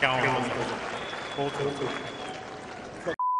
Count.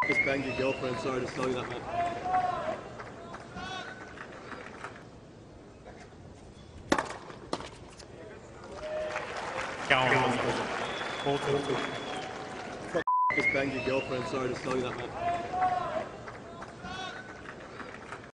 Just banged your girlfriend. Sorry to tell you that, man. Count. Just banged your girlfriend. Sorry to tell you that, man.